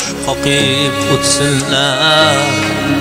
qoqib o'tsinlar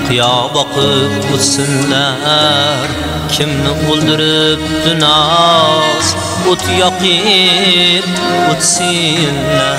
qiyo boqib o'tsinlar kimni o'ldiribdi noz o't yoqib o'tsinlar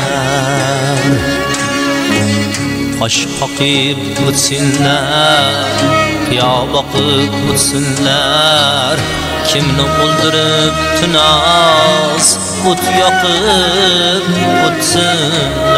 qosh qoqib o'tsinlar qiyo boqib o'tsinlar kimni o'ldiribdi noz o't yoqib o'tsinlar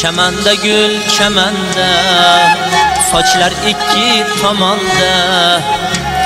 chamanda gul chamanda sochlar ikki tomonda.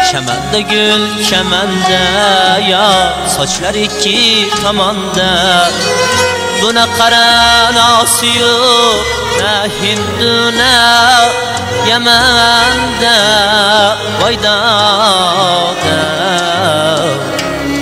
Chamanda gul chamanda yo sochlar ikki tomonda. Buna qara nosiyu na hinduna yamanda. Voyda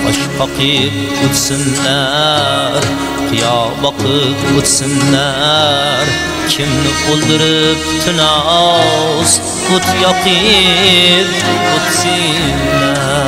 qosh qoqib o'tsinlar. Qiyo boqib o'tsinlar kimni o'ldiribdi noz o't yoqib o'tsinlar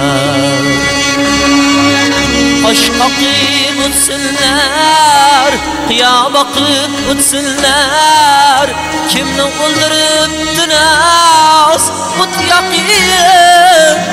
qosh qoqib o'tsinlar qiyo boqib o'tsinlar kimni o'ldiribdi noz o't yoqib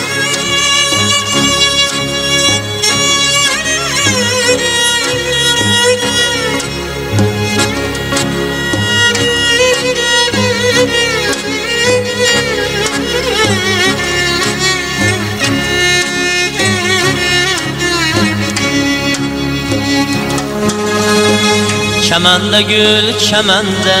chamanda gul chamanda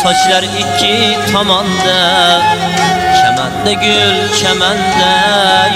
sochlar ikki tomonda chamanda gul chamanda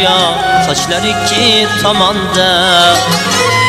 yo sochlar ikki tomonda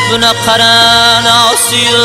buna qara nosiyu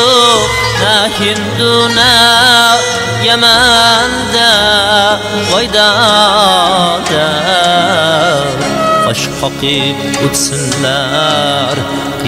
na hinduna yamanda voydada qosh qoqib o'tsinlar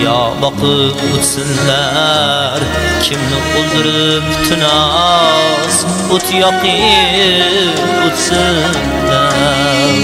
yo boqib o'tsinlar kimni o'ldirib tunas o't yoqib o'tsinlar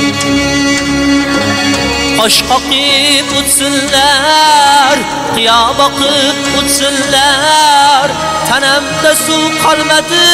qosh qoqib o'tsinlar qiyo boqib o'tsinlar tanamda suv qolmadi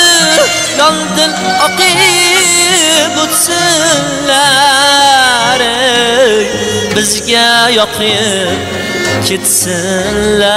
yongdin oqib o'tsinlar bizga yoqib ketsinlar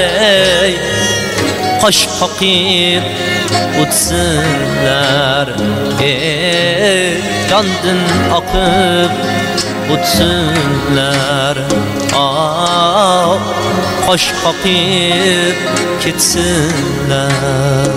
ey. Qosh qoqib o'tsinlar ey. Yongdin oqib o'tsinlar oh, qosh qoqib ketsinlar